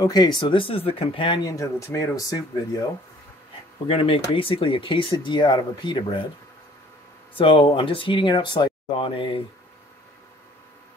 Okay, so this is the companion to the tomato soup video. We're going to make basically a quesadilla out of a pita bread. So I'm just heating it up slightly on a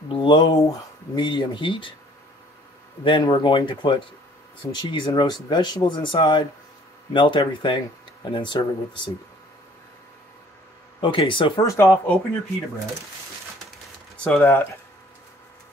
low medium heat. Then we're going to put some cheese and roasted vegetables inside, melt everything, and then serve it with the soup. Okay, so first off, open your pita bread so that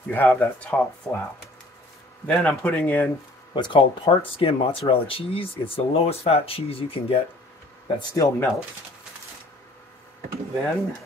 you have that top flap. Then I'm putting in what's called part skim mozzarella cheese. It's the lowest fat cheese you can get that still melts. Then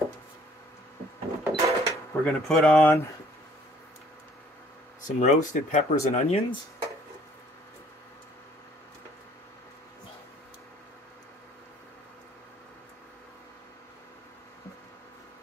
we're going to put on some roasted peppers and onions.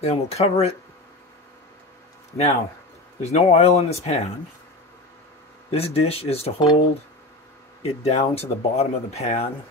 Then we'll cover it. Now, there's no oil in this pan. This dish is to hold it down to the bottom of the pan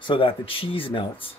so that the cheese melts.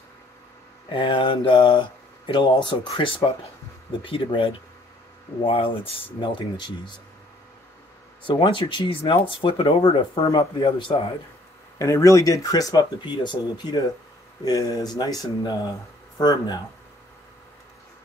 And uh, it'll also crisp up the pita bread while it's melting the cheese. So once your cheese melts, flip it over to firm up the other side. And it really did crisp up the pita, so the pita is nice and uh, firm now.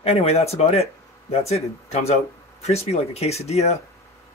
Anyway, that's about it. That's it. It comes out crispy like a quesadilla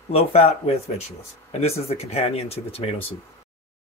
low fat with vegetables. And this is the companion to the tomato soup.